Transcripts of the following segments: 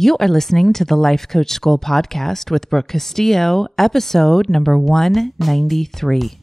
You are listening to the Life Coach School podcast with Brooke Castillo, episode number 193.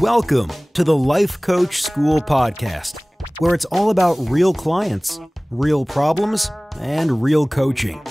Welcome to the Life Coach School podcast, where it's all about real clients, real problems, and real coaching.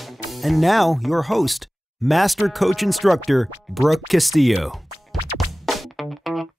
And now, your host, Master Coach Instructor Brooke Castillo.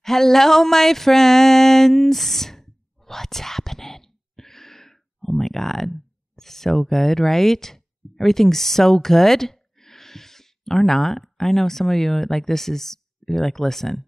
Hello, my friends. What's happening? Oh my God. So good, right? Everything's so good. Or not. I know some of you like this is, you're like, listen,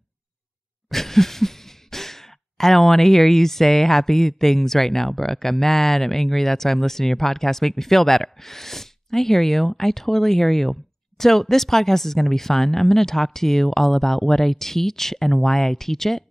I don't want to hear you say happy things right now, Brooke. I'm mad. I'm angry. That's why I'm listening to your podcast. Make me feel better. I hear you. I totally hear you. So, this podcast is going to be fun. I'm going to talk to you all about what I teach and why I teach it.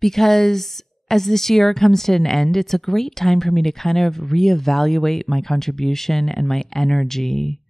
Because as this year comes to an end, it's a great time for me to kind of reevaluate my contribution and my energy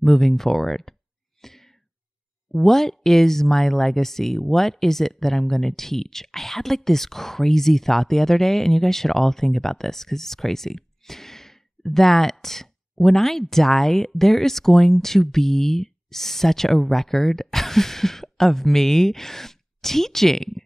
moving forward. What is my legacy? What is it that I'm going to teach? I had like this crazy thought the other day, and you guys should all think about this because it's crazy. That when I die, there is going to be such a record of me teaching,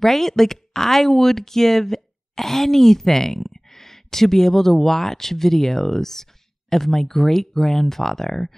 right? Like I would give anything to be able to watch videos of my great grandfather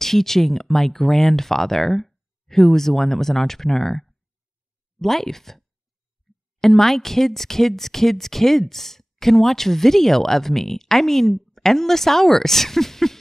teaching my grandfather, who was the one that was an entrepreneur, life. And my kids, kids, kids, kids can watch video of me. I mean, endless hours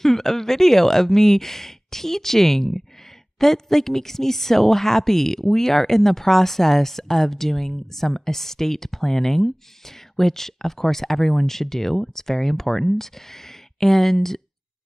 of video of me teaching. That like makes me so happy. We are in the process of doing some estate planning, which of course everyone should do. It's very important. And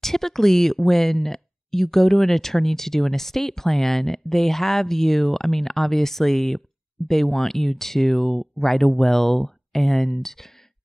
typically when you go to an attorney to do an estate plan, they have you, I mean, obviously, they want you to write a will and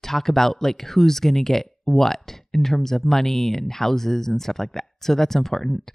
talk about like who's going to get what in terms of money and houses and stuff like that. So that's important.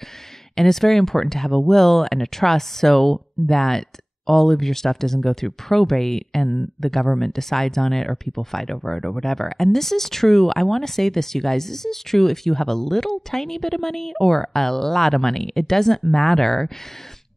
And it's very important to have a will and a trust so that all of your stuff doesn't go through probate and the government decides on it or people fight over it or whatever. And this is true. I want to say this, you guys. This is true if you have a little tiny bit of money or a lot of money. It doesn't matter.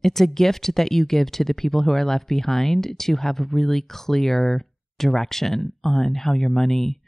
It's a gift that you give to the people who are left behind to have a really clear direction on how your money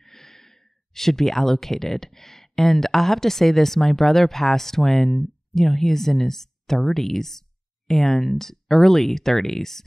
should be allocated. And I have to say this my brother passed when, you know, he was in his 30s and early 30s.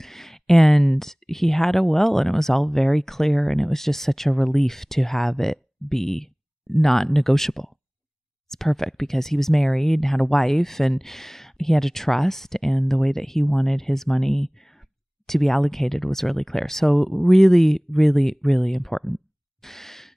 And he had a will, and it was all very clear. And it was just such a relief to have it be not negotiable. It's perfect because he was married, and had a wife, and he had a trust. And the way that he wanted his money to be allocated was really clear. So, really, really, really important.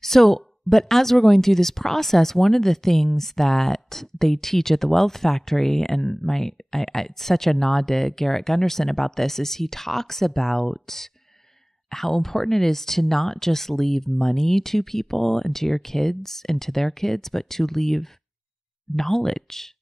So, but as we're going through this process, one of the things that they teach at the Wealth Factory, and my I, I, such a nod to Garrett Gunderson about this, is he talks about how important it is to not just leave money to people and to your kids and to their kids, but to leave knowledge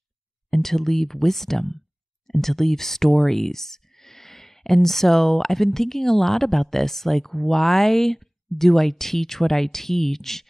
and to leave wisdom and to leave stories. And so I've been thinking a lot about this like, why do I teach what I teach?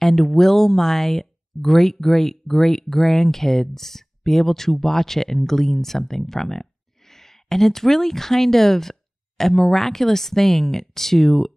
And will my great, great, great grandkids be able to watch it and glean something from it? And it's really kind of a miraculous thing to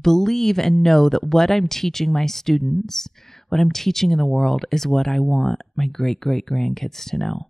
believe and know that what I'm teaching my students, what I'm teaching in the world, is what I want my great, great grandkids to know.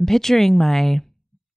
I'm picturing my,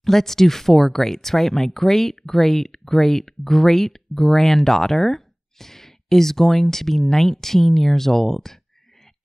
let's do four greats, right? My great, great, great, great granddaughter is going to be 19 years old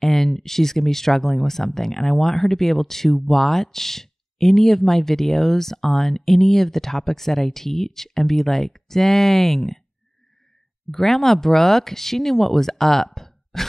and she's going to be struggling with something. And I want her to be able to watch any of my videos on any of the topics that I teach and be like, dang, Grandma Brooke, she knew what was up.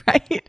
right?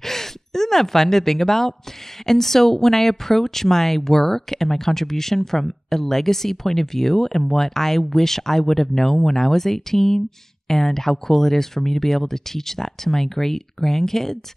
Isn't that fun to think about? And so when I approach my work and my contribution from a legacy point of view and what I wish I would have known when I was 18 and how cool it is for me to be able to teach that to my great grandkids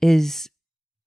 is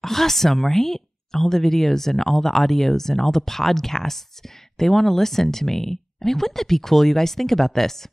awesome, right? All the videos and all the audios and all the podcasts, they want to listen to me. I mean, wouldn't that be cool? You guys think about this.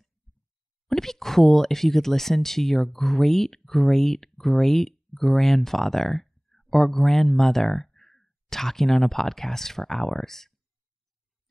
Wouldn't it be cool if you could listen to your great, great, great grandfather or grandmother talking on a podcast for hours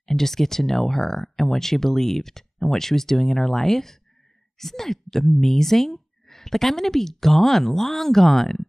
and just get to know her and what she believed and what she was doing in her life. Isn't that amazing? Like, I'm going to be gone, long gone.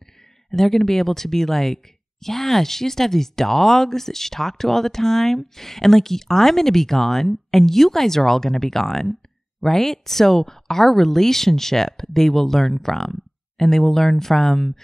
And they're going to be able to be like, yeah, she used to have these dogs that she talked to all the time. And like, I'm going to be gone and you guys are all going to be gone. Right. So our relationship, they will learn from and they will learn from,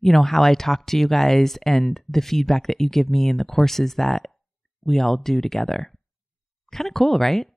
you know, how I talk to you guys and the feedback that you give me and the courses that we all do together. Kind of cool, right?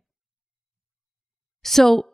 So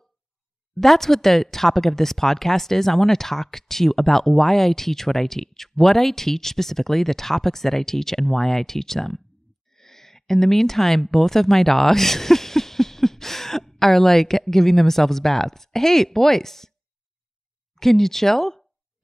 that's what the topic of this podcast is. I want to talk to you about why I teach what I teach, what I teach specifically, the topics that I teach, and why I teach them. In the meantime, both of my dogs are like giving themselves baths. Hey, boys, can you chill?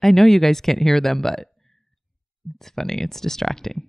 I know you guys can't hear them, but it's funny. It's distracting.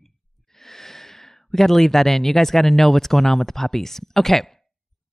We got to leave that in. You guys got to know what's going on with the puppies. Okay.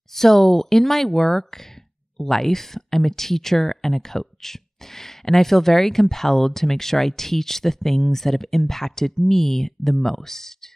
So, in my work, life, I'm a teacher and a coach. And I feel very compelled to make sure I teach the things that have impacted me the most.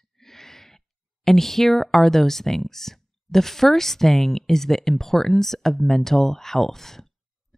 And here are those things. The first thing is the importance of mental health.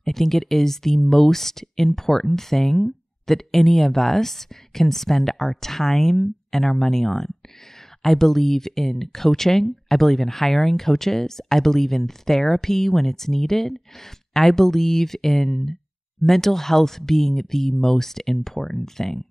I think it is the most important thing that any of us can spend our time and our money on. I believe in coaching. I believe in hiring coaches. I believe in therapy when it's needed. I believe in mental health being the most important thing.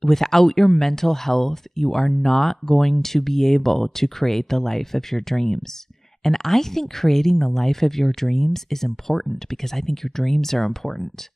Without your mental health, you are not going to be able to create the life of your dreams. And I think creating the life of your dreams is important because I think your dreams are important,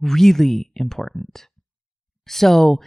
really important. So,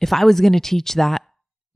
if I was going to teach that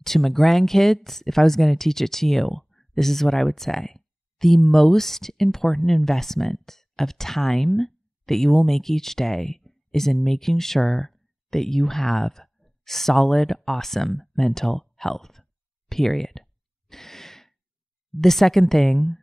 to my grandkids, if I was going to teach it to you, this is what I would say. The most important investment of time that you will make each day is in making sure that you have solid, awesome mental health, period. The second thing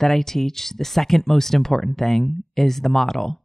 that I teach, the second most important thing is the model.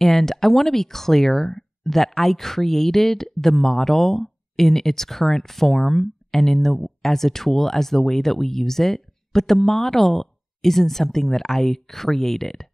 And I want to be clear that I created the model in its current form and in the as a tool as the way that we use it but the model isn't something that i created.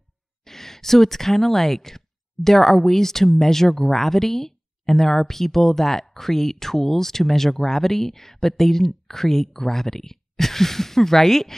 So it's kind of like there are ways to measure gravity and there are people that create tools to measure gravity but they didn't create gravity right?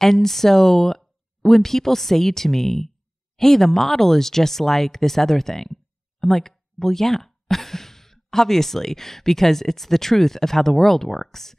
And so when people say to me hey the model is just like this other thing i'm like well yeah obviously, because it's the truth of how the world works.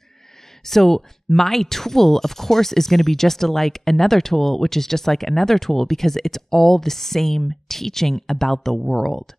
So my tool, of course, is going to be just like another tool, which is just like another tool because it's all the same teaching about the world.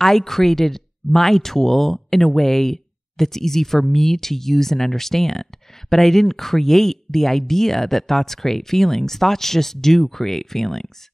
I created my tool in a way that's easy for me to use and understand. But I didn't create the idea that thoughts create feelings. Thoughts just do create feelings.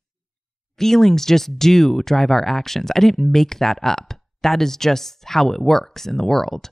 Feelings just do drive our actions. I didn't make that up. That is just how it works in the world.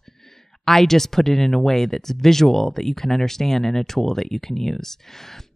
I just put it in a way that's visual that you can understand and a tool that you can use.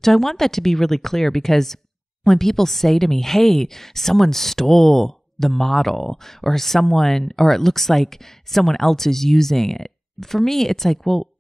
So I want that to be really clear because when people say to me, Hey, someone stole the model or someone, or it looks like someone else is using it. For me, it's like, well,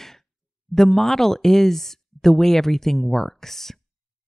the model is the way everything works.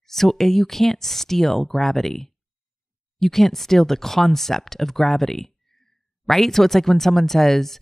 So eh, you can't steal gravity. You can't steal the concept of gravity right? So it's like when someone says,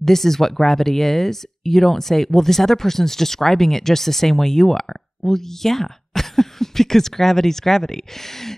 this is what gravity is, you don't say, well, this other person's describing it just the same way you are. Well, yeah, because gravity's gravity.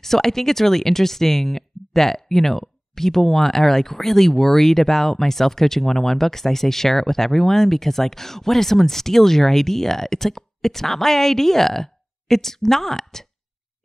So I think it's really interesting that, you know, people want are like really worried about my self coaching 101 book because I say share it with everyone because, like, what if someone steals your idea? It's like, it's not my idea. It's not.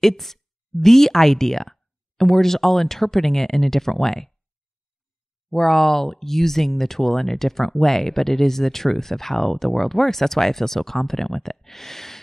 It's the idea. And we're just all interpreting it in a different way we're all using the tool in a different way, but it is the truth of how the world works. That's why I feel so confident with it.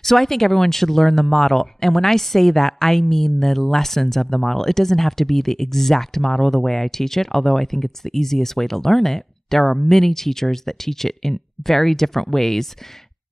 So I think everyone should learn the model. And when I say that, I mean the lessons of the model. It doesn't have to be the exact model the way I teach it, although I think it's the easiest way to learn it. There are many teachers that teach it in very different ways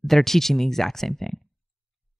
that are teaching the exact same thing.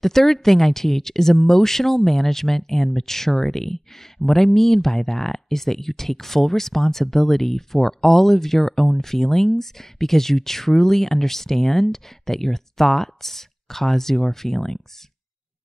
The third thing I teach is emotional management and maturity. And what I mean by that is that you take full responsibility for all of your own feelings because you truly understand that your thoughts cause your feelings.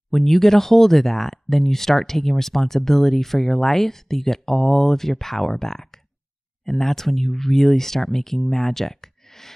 When you get a hold of that, then you start taking responsibility for your life, that you get all of your power back. And that's when you really start making magic.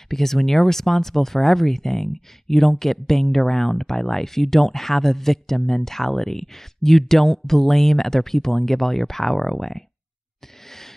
Because when you're responsible for everything, you don't get banged around by life. You don't have a victim mentality. You don't blame other people and give all your power away.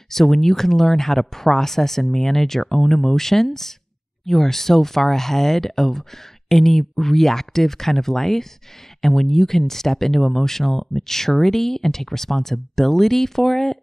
So when you can learn how to process and manage your own emotions, you are so far ahead of any reactive kind of life. And when you can step into emotional maturity and take responsibility for it,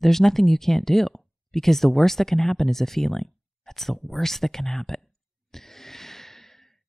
there's nothing you can't do because the worst that can happen is a feeling. That's the worst that can happen.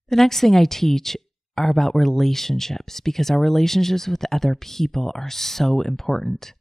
The next thing I teach are about relationships because our relationships with other people are so important.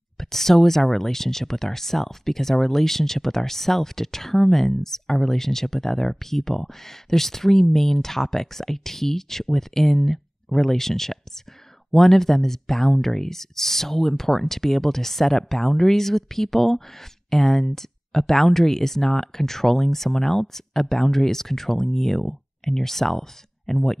But so is our relationship with ourself because our relationship with ourself determines our relationship with other people. There's three main topics I teach within relationships. One of them is boundaries. It's so important to be able to set up boundaries with people and a boundary is not controlling someone else, a boundary is controlling you and yourself and what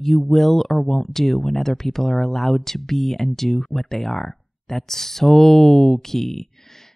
you will or won't do when other people are allowed to be and do what they are. That's so key.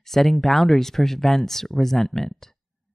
Setting boundaries prevents resentment.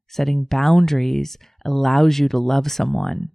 Setting boundaries allows you to love someone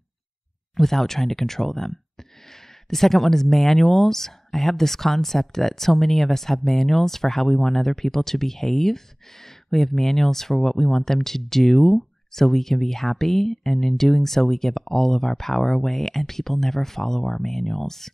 without trying to control them. The second one is manuals. I have this concept that so many of us have manuals for how we want other people to behave. We have manuals for what we want them to do so we can be happy. And in doing so, we give all of our power away, and people never follow our manuals.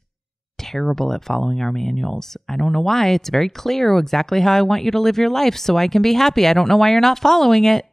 Terrible at following our manuals. I don't know why. It's very clear exactly how I want you to live your life so I can be happy. I don't know why you're not following it.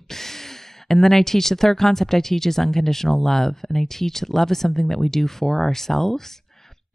and then I teach the third concept I teach is unconditional love. And I teach that love is something that we do for ourselves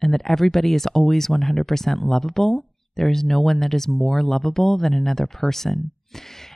and that everybody is always 100% lovable there is no one that is more lovable than another person.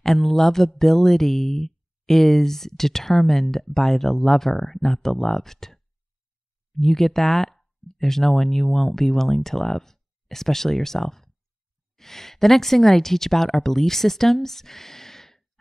And lovability is determined by the lover, not the loved. You get that? There's no one you won't be willing to love, especially yourself. The next thing that I teach about are belief systems.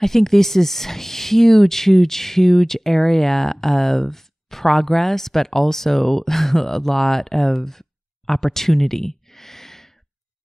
I think this is huge, huge, huge area of progress, but also a lot of opportunity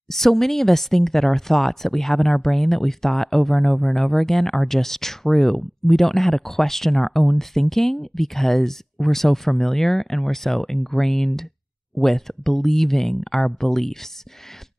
so many of us think that our thoughts that we have in our brain that we've thought over and over and over again are just true. We don't know how to question our own thinking because we're so familiar and we're so ingrained with believing our beliefs.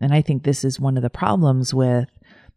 And I think this is one of the problems with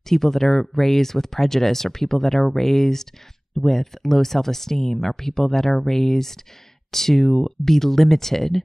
people that are raised with prejudice or people that are raised with low self esteem or people that are raised to be limited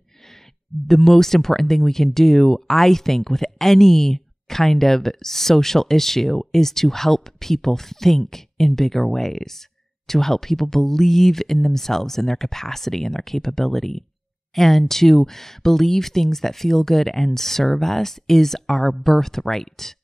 the most important thing we can do, I think, with any kind of social issue is to help people think in bigger ways, to help people believe in themselves and their capacity and their capability. And to believe things that feel good and serve us is our birthright.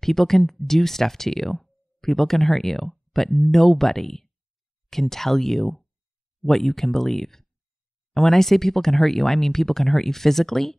People can do stuff to you, people can hurt you, but nobody can tell you what you can believe. And when I say people can hurt you, I mean people can hurt you physically,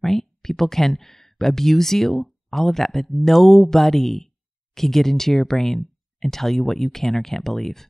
right? People can abuse you, all of that, but nobody can get into your brain and tell you what you can or can't believe.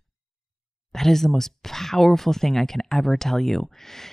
That is the most powerful thing I can ever tell you.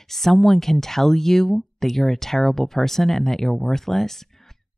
Someone can tell you that you're a terrible person and that you're worthless,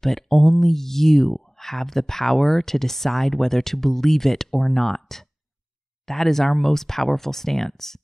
but only you have the power to decide whether to believe it or not. That is our most powerful stance.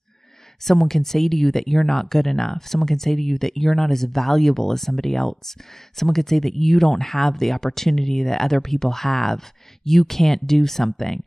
Someone can say to you that you're not good enough. Someone can say to you that you're not as valuable as somebody else. Someone could say that you don't have the opportunity that other people have. You can't do something.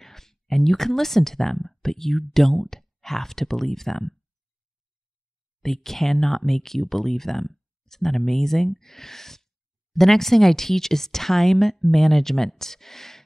And you can listen to them, but you don't have to believe them. They cannot make you believe them. Isn't that amazing? The next thing I teach is time management.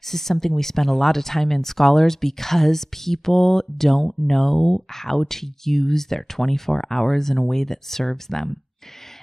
This is something we spend a lot of time in scholars because people don't know how to use their 24 hours in a way that serves them.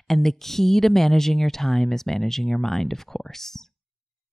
And the key to managing your time is managing your mind, of course.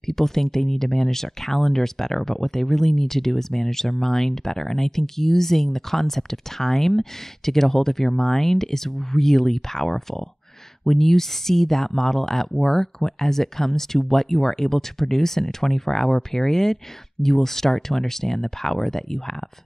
People think they need to manage their calendars better, but what they really need to do is manage their mind better. And I think using the concept of time to get a hold of your mind is really powerful. When you see that model at work as it comes to what you are able to produce in a 24 hour period, you will start to understand the power that you have.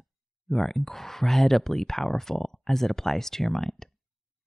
You are incredibly powerful as it applies to your mind.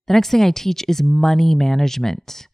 The next thing I teach is money management.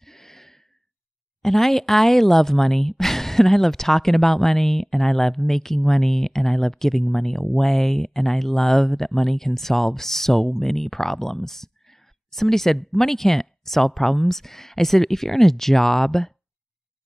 And I I love money and I love talking about money and I love making money and I love giving money away and I love that money can solve so many problems. Somebody said money can't solve problems. I said if you're in a job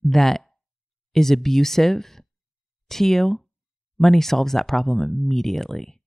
that is abusive to you, money solves that problem immediately.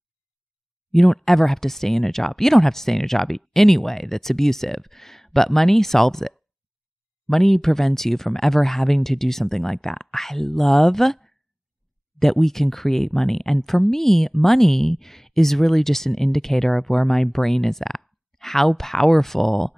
You don't ever have to stay in a job. You don't have to stay in a job anyway that's abusive, but money solves it. Money prevents you from ever having to do something like that. I love that we can create money. And for me, money is really just an indicator of where my brain is at. How powerful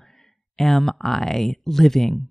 am I living?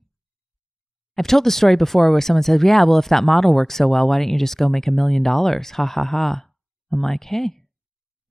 I've told the story before where someone says, Yeah, well, if that model works so well, why don't you just go make a million dollars? Ha ha ha. I'm like, Hey,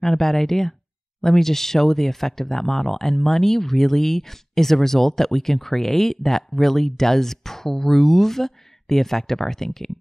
not a bad idea. Let me just show the effect of that model. And money really is a result that we can create that really does prove the effect of our thinking.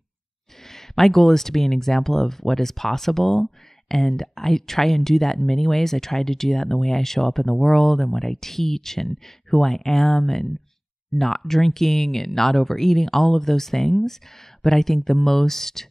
My goal is to be an example of what is possible. And I try and do that in many ways. I try to do that in the way I show up in the world and what I teach and who I am and not drinking and not overeating, all of those things. But I think the most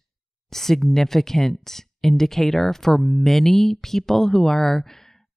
significant indicator for many people who are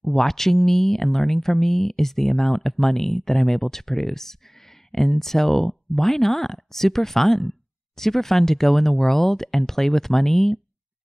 watching me and learning from me is the amount of money that I'm able to produce. And so, why not? Super fun. Super fun to go in the world and play with money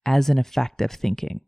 as an effect of thinking.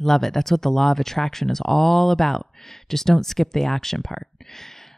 I love it. That's what the law of attraction is all about. Just don't skip the action part.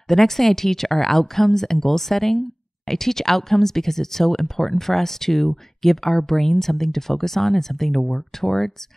The next thing I teach are outcomes and goal setting. I teach outcomes because it's so important for us to give our brain something to focus on and something to work towards.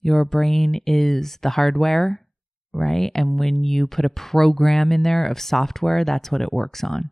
Your brain is the hardware, right? And when you put a program in there of software, that's what it works on.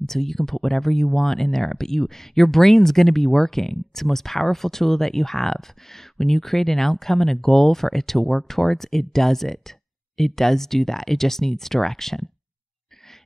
And so you can put whatever you want in there, but you your brain's going to be working. It's the most powerful tool that you have. When you create an outcome and a goal for it to work towards, it does it. It does do that. It just needs direction.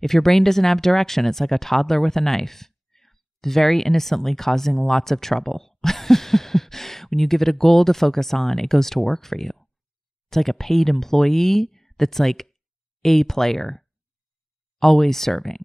If your brain doesn't have direction, it's like a toddler with a knife, very innocently causing lots of trouble. when you give it a goal to focus on, it goes to work for you. It's like a paid employee that's like a player, always serving.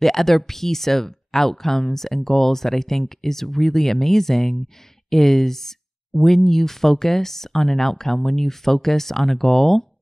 The other piece of outcomes and goals that I think is really amazing is when you focus on an outcome, when you focus on a goal,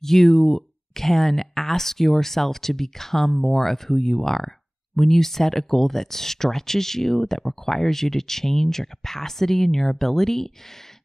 you can ask yourself to become more of who you are. When you set a goal that stretches you, that requires you to change your capacity and your ability,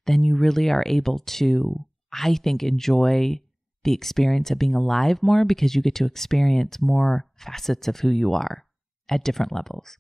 then you really are able to, I think, enjoy the experience of being alive more because you get to experience more facets of who you are at different levels.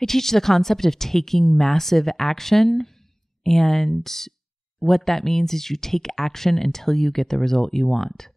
I teach the concept of taking massive action. And what that means is you take action until you get the result you want.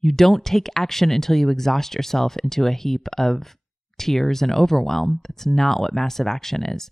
You don't take action until you exhaust yourself into a heap of tears and overwhelm. That's not what massive action is.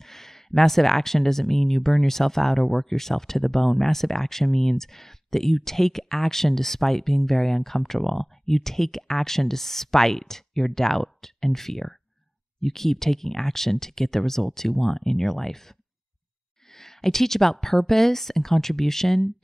Massive action doesn't mean you burn yourself out or work yourself to the bone. Massive action means that you take action despite being very uncomfortable. You take action despite your doubt and fear. You keep taking action to get the results you want in your life. I teach about purpose and contribution.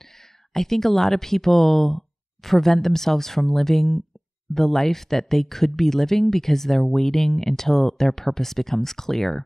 I think a lot of people prevent themselves from living the life that they could be living because they're waiting until their purpose becomes clear.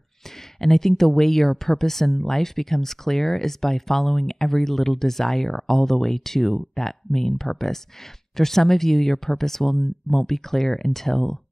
And I think the way your purpose in life becomes clear is by following every little desire all the way to that main purpose. For some of you, your purpose will won't be clear until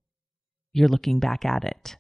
you're looking back at it.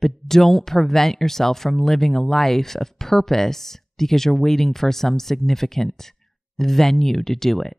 But don't prevent yourself from living a life of purpose because you're waiting for some significant venue to do it.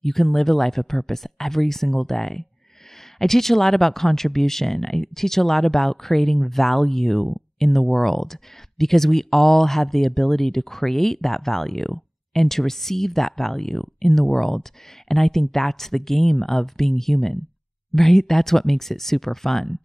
You can live a life of purpose every single day. I teach a lot about contribution. I teach a lot about creating value in the world because we all have the ability to create that value and to receive that value in the world. And I think that's the game of being human, right? That's what makes it super fun.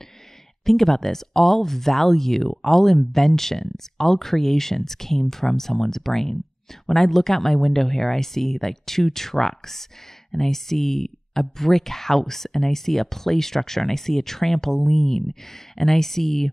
Think about this all value, all inventions, all creations came from someone's brain. When I look out my window here, I see like two trucks and I see a brick house and I see a play structure and I see a trampoline and I see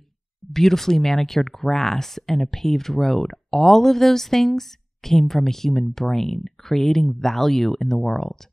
beautifully manicured grass and a paved road. All of those things came from a human brain, creating value in the world.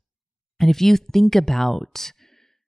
And if you think about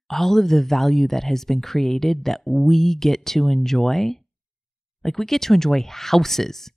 all of the value that has been created that we get to enjoy, like we get to enjoy houses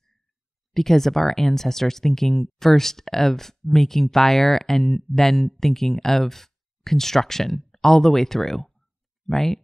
because of our ancestors thinking first of making fire and then thinking of construction all the way through, right?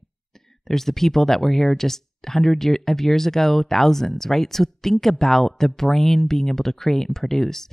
There's the people that were here just hundred year, of years ago, thousands, right? So think about the brain being able to create and produce.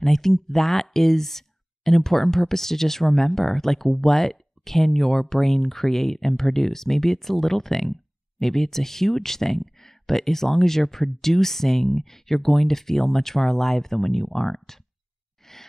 And I think that is an important purpose to just remember. Like, what can your brain create and produce? Maybe it's a little thing, maybe it's a huge thing. But as long as you're producing, you're going to feel much more alive than when you aren't.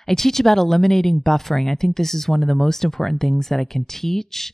I teach about eliminating buffering. I think this is one of the most important things that I can teach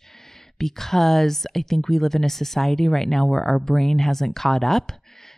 because I think we live in a society right now where our brain hasn't caught up.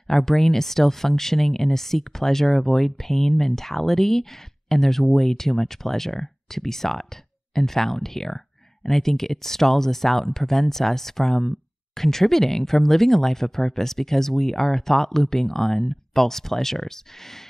Our brain is still functioning in a seek pleasure, avoid pain mentality. And there's way too much pleasure to be sought and found here. And I think it stalls us out and prevents us from contributing, from living a life of purpose because we are thought looping on false pleasures.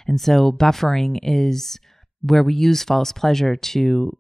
And so buffering is where we use false pleasure to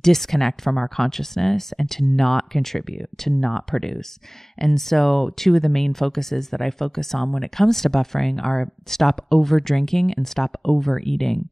disconnect from our consciousness and to not contribute, to not produce. And so, two of the main focuses that I focus on when it comes to buffering are stop over drinking and stop overeating.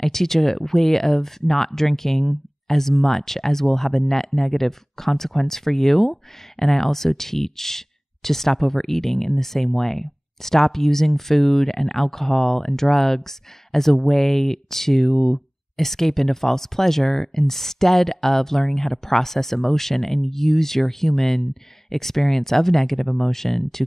I teach a way of not drinking as much as will have a net negative consequence for you. And I also teach to stop overeating in the same way. Stop using food and alcohol and drugs as a way to escape into false pleasure instead of learning how to process emotion and use your human experience of negative emotion to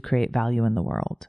create value in the world.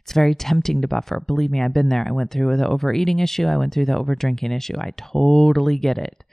It's very tempting to buffer. Believe me, I've been there. I went through the overeating issue, I went through the overdrinking issue. I totally get it.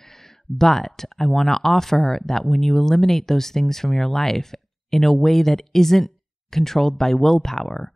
But I want to offer that when you eliminate those things from your life in a way that isn't controlled by willpower,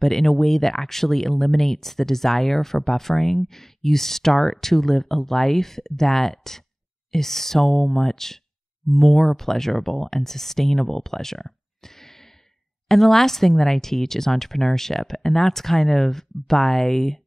but in a way that actually eliminates the desire for buffering, you start to live a life that is so much more pleasurable and sustainable pleasure. And the last thing that I teach is entrepreneurship, and that's kind of by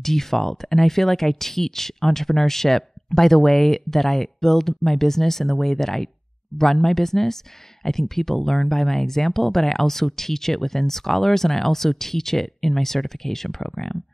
default. And I feel like I teach entrepreneurship by the way that I build my business and the way that I run my business. I think people learn by my example, but I also teach it within scholars and I also teach it in my certification program.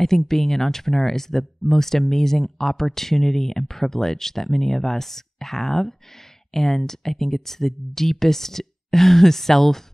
I think being an entrepreneur is the most amazing opportunity and privilege that many of us have. And I think it's the deepest self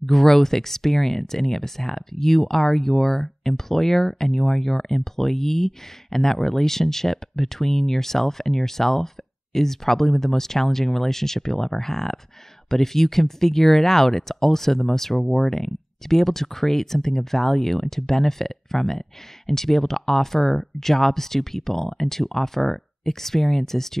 growth experience any of us have. You are your employer and you are your employee. And that relationship between yourself and yourself is probably the most challenging relationship you'll ever have. But if you can figure it out, it's also the most rewarding to be able to create something of value and to benefit from it and to be able to offer jobs to people and to offer experiences to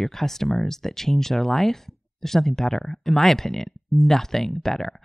your customers that change their life. There's nothing better, in my opinion, nothing better.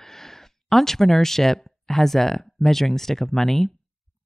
Entrepreneurship has a measuring stick of money,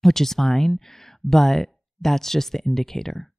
which is fine, but that's just the indicator.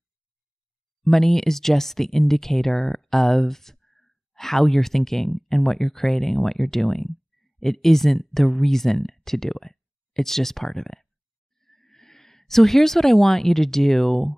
Money is just the indicator of how you're thinking and what you're creating and what you're doing. It isn't the reason to do it, it's just part of it. So here's what I want you to do.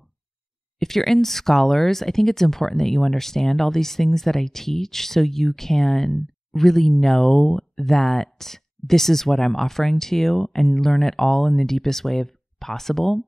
If you're in scholars, I think it's important that you understand all these things that I teach so you can really know that this is what I'm offering to you and learn it all in the deepest way possible.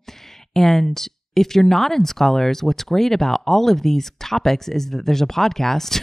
And if you're not in scholars, what's great about all of these topics is that there's a podcast.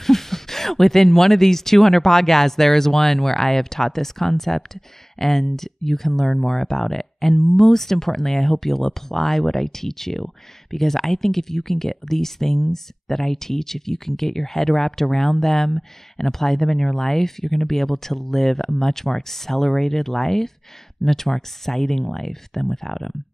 Within one of these 200 podcasts, there is one where I have taught this concept and you can learn more about it. And most importantly, I hope you'll apply what I teach you because I think if you can get these things that I teach, if you can get your head wrapped around them and apply them in your life, you're going to be able to live a much more accelerated life, much more exciting life than without them.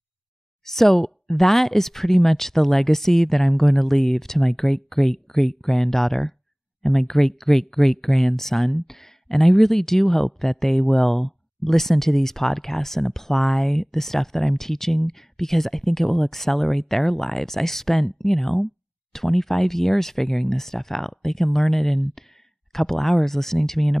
So that is pretty much the legacy that I'm going to leave to my great, great, great granddaughter and my great, great, great grandson. And I really do hope that they will listen to these podcasts and apply the stuff that I'm teaching because I think it will accelerate their lives. I spent, you know, 25 years figuring this stuff out. They can learn it in a couple hours listening to me in a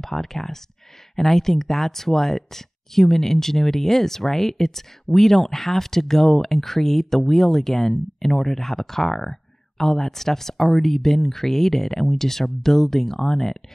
podcast. And I think that's what human ingenuity is, right? It's we don't have to go and create the wheel again in order to have a car. All that stuff's already been created and we just are building on it.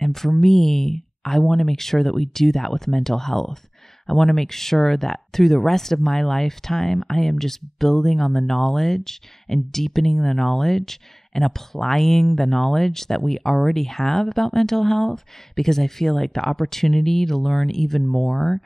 And for me, I want to make sure that we do that with mental health. I want to make sure that through the rest of my lifetime, I am just building on the knowledge and deepening the knowledge and applying the knowledge that we already have about mental health because I feel like the opportunity to learn even more,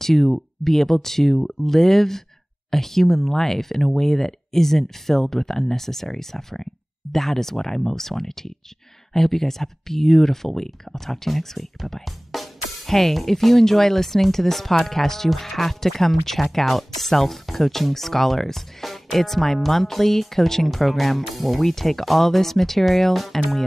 to be able to live a human life in a way that isn't filled with unnecessary suffering. That is what I most want to teach. I hope you guys have a beautiful week. I'll talk to you next week. Bye bye. Hey, if you enjoy listening to this podcast, you have to come check out Self Coaching Scholars. It's my monthly coaching program where we take all this material and we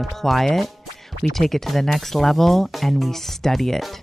apply it, we take it to the next level, and we study it.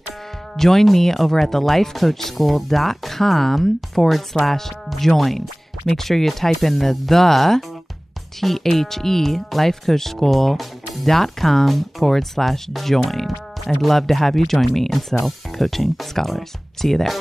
Join me over at thelifecoachschool.com forward slash join. Make sure you type in the the T H E lifecoachschool.com forward slash join. I'd love to have you join me in Self Coaching Scholars. See you there.